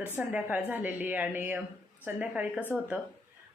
तर संध्याकाळ झालेली आणि संध्याकाळी कसं होतं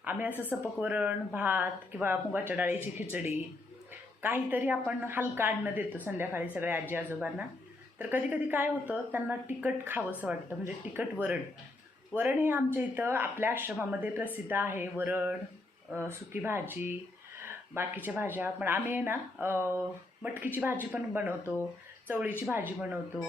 आम्ही असं सपक वरण भात किंवा मुगाच्या डाळीची खिचडी काहीतरी आपण हलकं अन्न देतो संध्याकाळी सगळ्या आजी आजोबांना. तर कधी कधी काय होतं त्यांना तिखट खावंसं वाटतं म्हणजे तिखट वरण. वरण हे आमच्या इथं आपल्या आश्रमामध्ये प्रसिद्ध आहे. वरण सुकी भाजी बाकीच्या भाज्या. पण आम्ही आहे ना मटकीची भाजी पण बनवतो चवळीची भाजी बनवतो.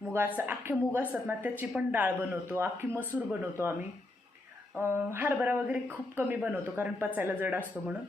मुगाचं अख्खे मुग असतात ना त्याची पण डाळ बनवतो अख्खी मसूर बनवतो आम्ही. हरभरा वगैरे खूप कमी बनवतो कारण पचायला जड असतो म्हणून.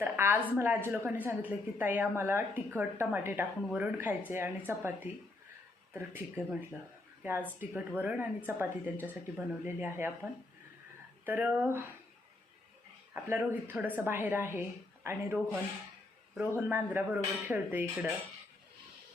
तर आज मला आजी लोकांनी सांगितलं की ताई आम्हाला तिखट टमाटे टाकून वरण खायचे आणि चपाती. तर ठीक आहे म्हटलं की आज तिखट वरण आणि चपाती त्यांच्यासाठी बनवलेली आहे आपण. तर आपला रोहित थोडंसं बाहेर आहे आणि रोहन रोहन मांजराबरोबर खेळतो इकडं.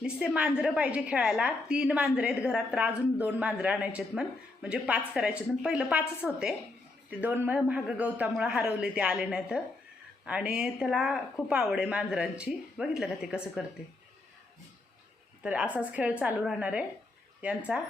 नुसते मांजरं पाहिजे खेळायला. तीन मांजरं आहेत घरात तर अजून दोन मांजरं आणायचेत मग म्हणजे पाच करायचे पण पहिलं पाचच होते. ते दोन मग महाग गवतामुळं हरवले ते आले नाहीत. आणि त्याला खूप आवड आहे मांजरांची. बघितलं का ते कसं करते? तर असाच खेळ चालू राहणार आहे. यांचा.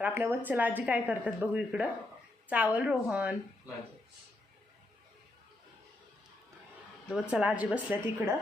तर आपल्या वत्सला आजी काय करतात बघू इकडं. चावल रोहन. वत्सला आजी बसल्यात इकडं.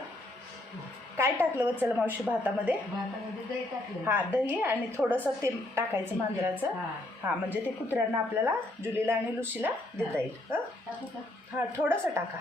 काय टाकलं वत्सला मावशी भातामध्ये? भातामध्ये दही टाकलं. हा दही आणि थोडंसं ते टाकायचं मांजराचं. हा. हा म्हणजे ते कुत्र्यांना आपल्याला जुलीला आणि लुशीला देता येईल. हं? हा? थोडंसं टाका.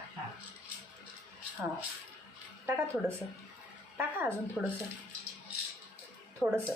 हा. टाका थोडंसं. टाका अजून थोडंसं. थोडंसं.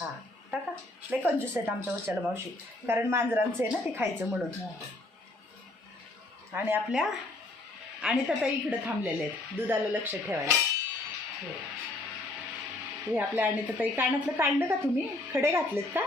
हां टाका. लय कंजूस आहेत आमच्या वच्याला मावशी. कारण मांजरांचं आहे ना ते खायचं म्हणून. आणि आपल्या आणि तर इकडं थांबलेले आहेत. दुधाला लक्ष ठेवायला. हे आपल्या आणि तर कानातलं काढलं का तुम्ही? खडे घातलेत का?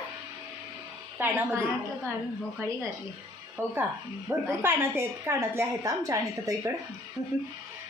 कानामध्ये. काढून भोकाळी घातली. हो का? भरपूर कानात आहेत कानातले आहेत आमच्या आणि तताईकडं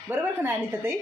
बरोबर का नाही आणि तताई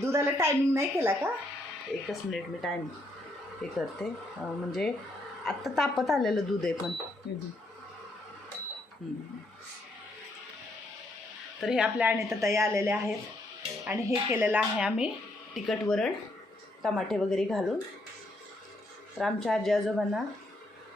दुधाला टायमिंग नाही केला का? एकच मिनिट मी टाईम हे करते. म्हणजे आत्ता तापत आलेलं दूध आहे पण. तर हे आपल्या आणि तताई आलेले आहेत. आणि हे केलेलं आहे आम्ही तिखट वरण टमाटे वगैरे घालून. तर आमच्या आजी आजोबांना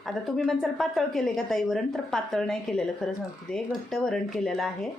आता तुम्ही म्हणसाल पातळ केले का ताई वरण? तर पातळ नाही केलेलं खरं सांगते ते. घट्ट वरण केलेलं आहे.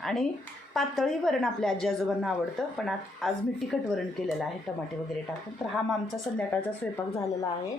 आणि पातळी वरण आपल्या आजी आजोबांना आवडतं पण आज आज मी तिखट वरण केलेलं आहे टमाटे वगैरे टाकून. तर हा मग आमचा संध्याकाळचा स्वयंपाक झालेला आहे.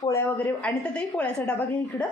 पोळ्या वगैरे आणि तर ताई पोळ्याचा डबा घे इकडं.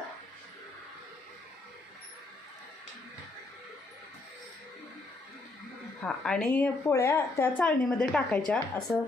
हां आणि पोळ्या त्या चाळणीमध्ये टाकायच्या. असं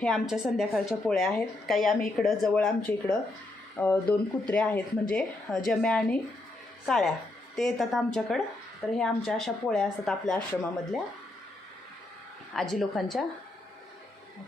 हे आमच्या संध्याकाळच्या पोळ्या आहेत. काही आम्ही इकडं जवळ आमच्या इकडं दोन कुत्रे आहेत. म्हणजे जम्या आणि काळ्या. ते येतात आमच्याकडं. तर हे आमच्या अशा पोळ्या असतात आपल्या आश्रमामधल्या. आजी लोकांच्या.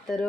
तर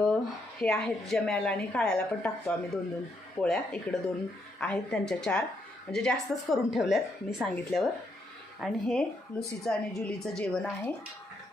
हे आहेत जम्याला आणि काळ्याला पण टाकतो आम्ही दोन दोन पोळ्या. इकडं दोन आहेत त्यांच्या चार. म्हणजे जास्तच करून ठेवल्यात मी सांगितल्यावर. आणि हे लुसीचं आणि जुलीचं जेवण आहे.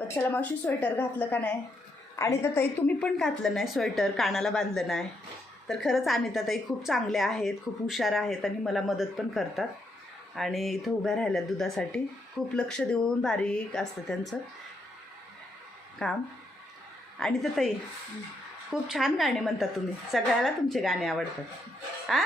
वत्सला मावशी स्वेटर घातलं का नाही? आणि तर ताई तुम्ही पण घातलं नाही स्वेटर कानाला बांधलं नाही. तर खरंच अनिता ताई खूप चांगल्या आहेत खूप हुशार आहेत आणि मला मदत पण करतात. आणि इथं उभ्या राहिल्या दुधासाठी. खूप लक्ष देऊन बारीक असतं त्यांचं काम. आणि तर ताई खूप छान गाणे म्हणतात तुम्ही. सगळ्याला तुमचे गाणे आवडतात. आ?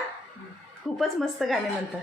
खूपच मस्त गाणे म्हणतात.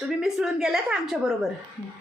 तुम्ही मिसळून गेल्यात आमच्याबरोबर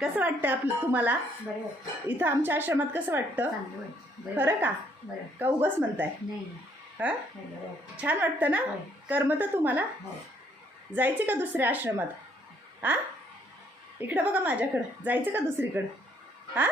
कसं वाटतं आपलं तुम्हाला? इथं आमच्या आश्रमात कसं वाटतं? खरं का? का उगच म्हणताय? हां? छान वाटतं ना? होय. करमतं तुम्हाला? हो. जायचे का दुसऱ्या आश्रमात? हां? इकडं बघा माझ्याकडं. जायचं का दुसरीकडं? हां?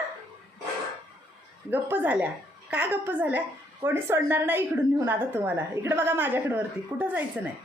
गप्प झाल्या. का गप्प झाल्या? कोणी सोडणार नाही इकडून नेऊन आता तुम्हाला. इकडं बघा माझ्याकडं वरती. कुठं जायचं नाही.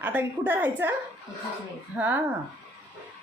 आता कुठं राहायचं. हां.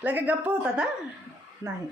लगे गप्प होतात हा नाही.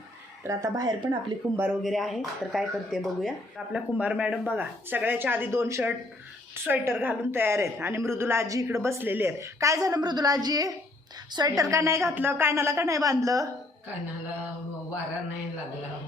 तर आता बाहेर पण आपली कुंभार वगैरे आहे. तर काय करते बघूया. आपल्या कुंभार मॅडम बघा सगळ्याच्या आधी दोन शर्ट स्वेटर घालून तयार आहेत. आणि मृदुला आजी इकडं बसलेली आहेत. काय झालं मृदुला आजी? स्वेटर का नाही घातलं? कानाला का नाही बांधलं? कानाला वारा नाही लागला.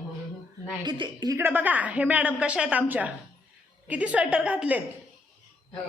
नाही. किती? इकडं बघा हे मॅडम कशा आहेत आमच्या? किती स्वेटर घातलेत?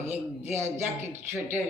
एक जॅ- जॅकेट स्वेटर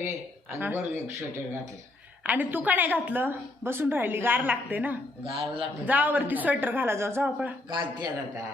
आणि वर एक स्वेटर घातलं. आणि तू का नाही घातलं? बसून राहिली गार लागते ना? गार लागलं जावा वरती स्वेटर घाला जाऊ जावा पळा घालते आता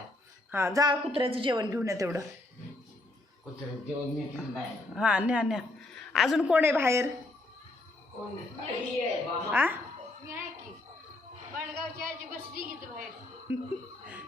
हां जा कुत्र्याचं जेवण घेऊन या तेवढं. कुत्रे जेवण नेतील नाही हां न्या न्या. अजून कोण आहे बाहेर? आ? बडगावची आजी बसली की तू बाहेर.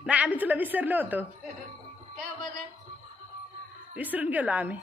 नाही आम्ही तुला विसरलो होतो. बरं? विसरून गेलो आम्ही.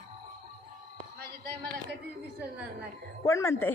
माझी ताई मला कधीच विसरणार नाही. कोण म्हणते?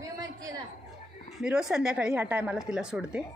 मी म्हणते ना. मी रोज संध्याकाळी ह्या टायमाला तिला सोडते.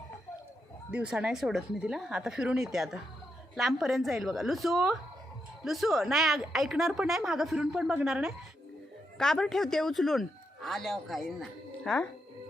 दिवसा नाही सोडत मी तिला. आता फिरून येते आता. लांबपर्यंत जाईल बघा. लुसू लुसू नाही आग- ऐकणार पण नाही मागं फिरून पण बघणार नाही. का बरं ठेवते उचलून? आल्यावर खाईल ना. हां?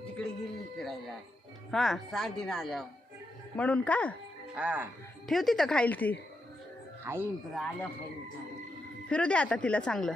तिकडे गेली फिरायला. हां. सात दिन आल्यावर. म्हणून का? हा. ठेवती तर खाईल ती. पण आल्यापर्यंत फिरू दे आता तिला चांगलं.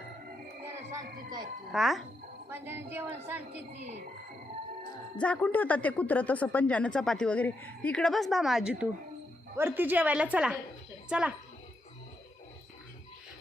हा? पण त्याने जेवण सांगते ती. झाकून ठेवतात ते कुत्रं तसं पंजानं चपाती वगैरे. इकडं बस बामा आजी तू. वरती जेवायला चला. चला.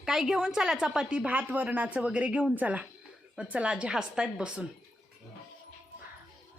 काही घेऊन चला चपाती भात वरणाचं वगैरे घेऊन चला. मग चला आजी हसतायत बसून.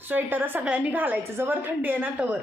स्वेटर सगळ्यांनी घालायचं. जवळ थंडी आहे ना तवर.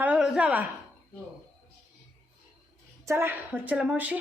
हळूहळू जावा. चला मग चला मावशी.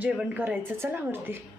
जेवण करायचं. चला वरती.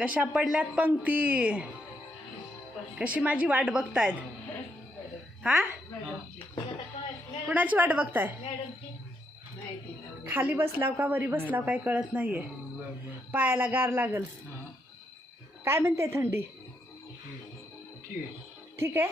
कशा पडल्यात पंक्ती? कशी माझी वाट बघतायत? हा? कुणाची वाट बघताय? खाली बसलाव का? वरी बसलाव काही कळत नाहीये. पायाला गार लागल. काय म्हणते थंडी? ठीक आहे?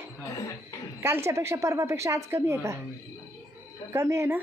कालच्यापेक्षा परवापेक्षा आज कमी आहे का? कमी आहे ना?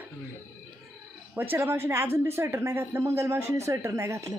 वच्छला मावशीने अजून बी स्वेटर नाही घातलं मंगल मावशीने स्वेटर नाही घातलं.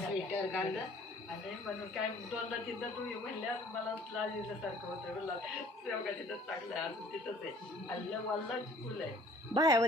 स्वेटर घाललं आणि म्हणून काय दोनदा तीनदा तुम्ही मला लाज येण्यासारखं होतं. मला शेवगा तिथं टाकलं अजून तिथंच आहे. आणि फुल आहे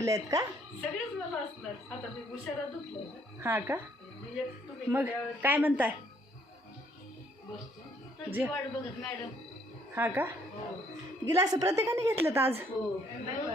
आहेत का? सगळेच मला असणार. आता मी उशारा धुतलं ना हा का? मी एक तुम्ही मग काय म्हणताय? जे वाट बघत मॅडम. हा का? गिलास प्रत्येकाने घेतलेत आज.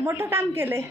मोठं काम केलंय.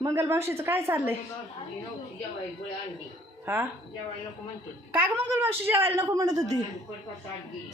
मंगलमावशीचं काय चाललंय? हा? जेवायला ग मंगलमावशी जेवायला नको म्हणत होती.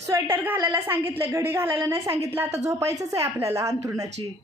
स्वेटर घालायला सांगितलं घडी घालायला नाही सांगितलं आता झोपायचंच आहे आपल्याला अंथरुणाची.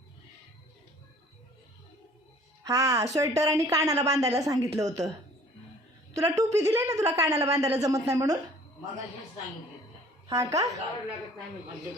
हा स्वेटर आणि कानाला बांधायला सांगितलं होतं. तुला टोपी दिली ना तुला कानाला बांधायला जमत नाही म्हणून? हा का? म्हणजे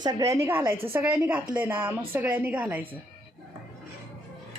सगळ्यांनी घालायचं सगळ्यांनी घातलंय ना मग सगळ्यांनी घालायचं.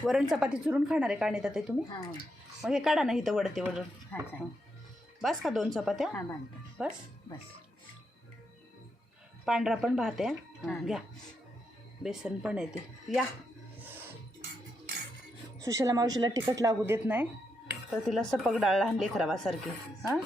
वरण चपाती चुरून खाणार आहे काढण्यात ते तुम्ही? हां. मग हे काढा ना इथं वडते चालेल. बस का दोन चपात्या? हां बस? बस. पांढरा पण भात आहे हा. घ्या. बेसन पण येते या. सुशला मावशीला तिखट लागू देत नाही तर तिला सपक डाळ लहान लेकरावासारखी हां?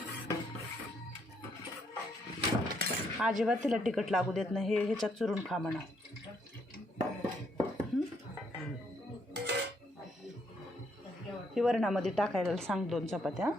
अजिबात तिला तिखट लागू देत नाही. हे ह्याच्यात चुरून खा म्हणा. ही वरणामध्ये टाकायला सांग दोन चपात्या.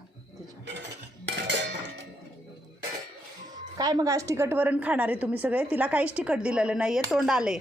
काय मग आज तिखट वरण खाणार आहे तुम्ही सगळे? तिला काहीच तिखट दिलेलं नाहीये तोंड आले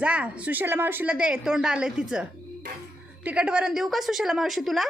जा सुशेला मावशीला दे तोंड आलंय तिचं. तिखट वरण देऊ का सुशेला मावशी तुला?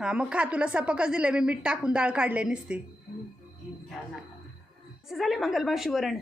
हा मग खा तुला सपकच दिलंय मी मीठ टाकून डाळ काढले निसती. असं झाले मंगलमावशी वरण.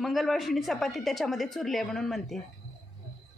मंगलमावशीने चपाती त्याच्यामध्ये चुरली आहे म्हणून म्हणते.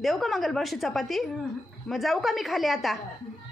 देऊ का मंगलमावशी चपाती? मग जाऊ का मी खाली आता?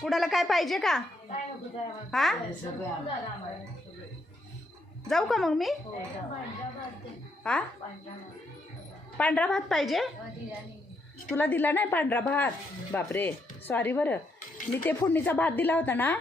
कुणाला काय पाहिजे का? हा? जाऊ का मग मी? हा? पांढरा भात पाहिजे? तुला दिला नाही पांढरा भात? बापरे सॉरी बरं. मी ते फोडणीचा भात दिला होता ना?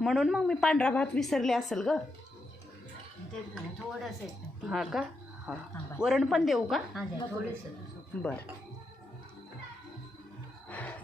म्हणून मग मी पांढरा भात विसरले असेल ग. थोडंसं आहे. हा का? हा. वरण पण देऊ का? हां बरं.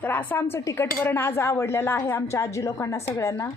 तर असं आमचं तिखट वरण आज आवडलेलं आहे आमच्या आजी लोकांना सगळ्यांना.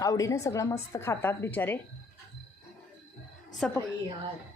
आवडीनं सगळं मस्त खातात बिचारे. सपक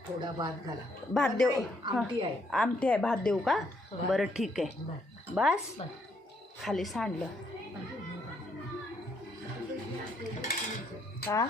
थोडा भात घाला. भात देऊ हां. आमटी आहे. आमटी आहे भात देऊ का? बरं ठीक आहे. बस. खाली सांडलं. हा?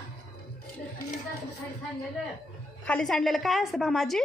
खाली सांडलेलं काय असतं भामाजी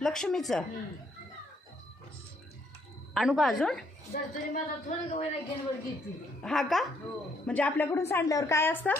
लक्ष्मीचं. आणू का अजून? हा का? म्हणजे आपल्याकडून सांडल्यावर काय असतं?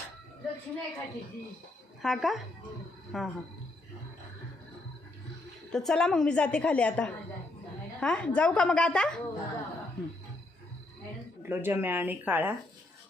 हा का? हां हां. तर चला मग मी जाते खाली आता. हा? जाऊ का मग आता? जम्या आणि काळा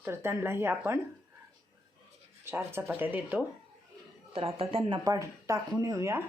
तर त्यांनाही आपण चार चपात्या देतो. तर आता त्यांना पाठ टाकून येऊया.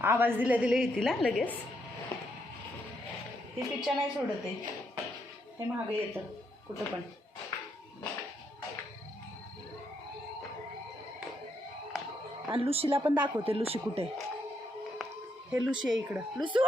आवाज दिले दिले येतील लगेच. ती पिच्चा नाही सोडत आहे ते महागे येतं कुठं पण. आणि लुशीला पण दाखवते लुशी कुठे? हे लुशी आहे इकडं. लुसू!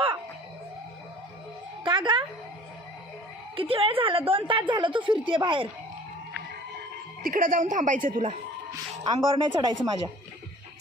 का गा? किती वेळ झाला? दोन तास झालं तू फिरतीये बाहेर. तिकडे जाऊन थांबायचं तुला. अंगावर नाही चढायचं माझ्या.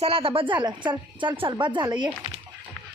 चल आता बस झालं. चल चल चल बस झालं. ये.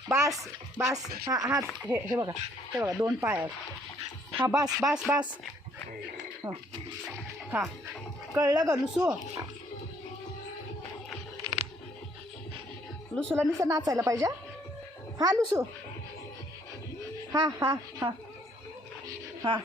बास बास. हां हां हे हे बघा. हे बघा दोन पायावर हां बास बास बास. हां. हां. कळलं का लुसू? लुसूला नुसतं नाचायला पाहिजे. हां लुसू? हां हां हां. हां.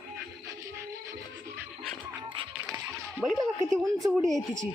बघितलं का किती उंच उडी आहे तिची?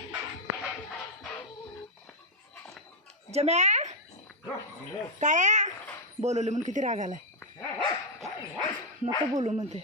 जम्या? काय बोलवले म्हणून किती राग आलाय. नको बोलू म्हणते.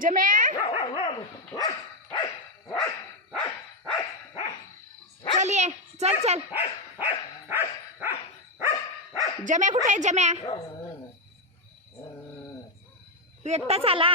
जम्या? चल ये. चल चल. जम्या कुठे आहे? जम्या? तू एकटाच आला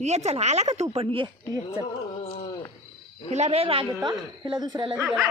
ये चल आला का तू पण? ये ये चल. हिला रे राग येतो. हिला दुसऱ्याला दिला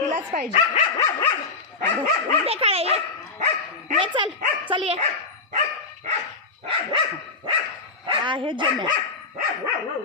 हिलाच पाहिजे. काळा ये. ये चल चल ये. आहे हे जम्या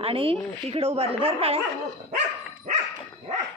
आणि इकडे उभारलं. घर काळ्या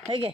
हे घे.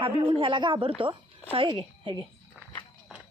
हा भिवून ह्याला घाबरतो. हे घे हे घे.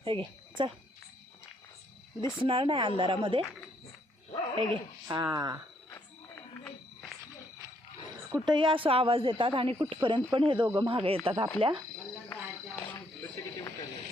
हे घे. दिसणार नाही अंधारामध्ये. हे घे. हा. कुठंही असं आवाज देतात आणि कुठपर्यंत पण हे दोघं मागे येतात आपल्या.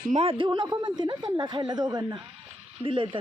मग देऊ नको म्हणते ना त्यांना खायला दोघांना. दिले तर.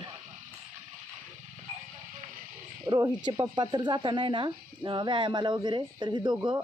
रोहितचे पप्पा तर जाताना आहे ना व्यायामाला वगैरे तर ही दोघं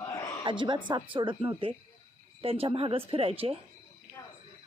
अजिबात साथ सोडत नव्हते. त्यांच्या मागच फिरायचे.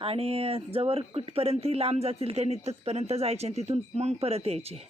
आणि जवळ कुठपर्यंत ही लांब जातील त्यांनी तिथपर्यंत जायचे आणि तिथून मग परत यायचे.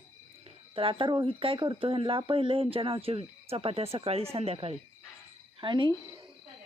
तर आता रोहित काय करतो ह्यांना पहिले ह्यांच्या नावचे चपात्या सकाळी संध्याकाळी आणि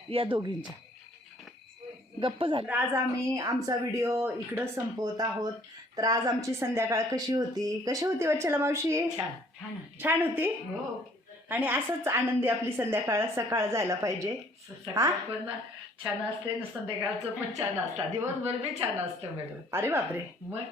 या दोघींच्या. गप्प झालं. आज आम्ही आमचा व्हिडिओ इकडं संपवत आहोत. तर आज आमची संध्याकाळ कशी होती? कशी होती वच्छला मावशी? छान छान होती. हो. आणि असंच आनंदी आपली संध्याकाळ सकाळ जायला पाहिजे. ना छान असते ना संध्याकाळचं पण छान असतं. दिवसभर बी छान असतं मॅडम. अरे बापरे. मग?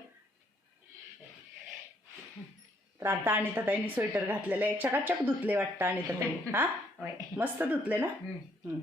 तर आता आणि ताईने स्वेटर घातलेलं आहे. चकाचक धुतले वाटतं आणि ताई. हा? होय. मस्त धुतले ना? हम्म. हं.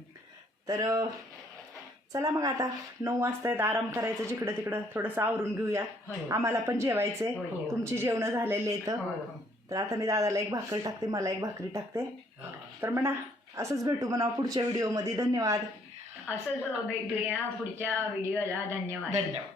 तर अ, चला मग आता नऊ वाजता आहेत. आराम करायचं जिकडं तिकडं. थोडंसं आवरून घेऊया. होय. आम्हाला पण जेवायचे होय, होय. तुमची जेवणं झालेली आहेत. हो, हो. तर आता मी दादाला एक भाकर टाकते मला एक भाकरी टाकते. तर म्हणा असंच भेटू म्हणा पुढच्या व्हिडिओमध्ये. धन्यवाद. असंच भेटूया पुढच्या व्हिडिओला धन्यवाद. धन्यवाद.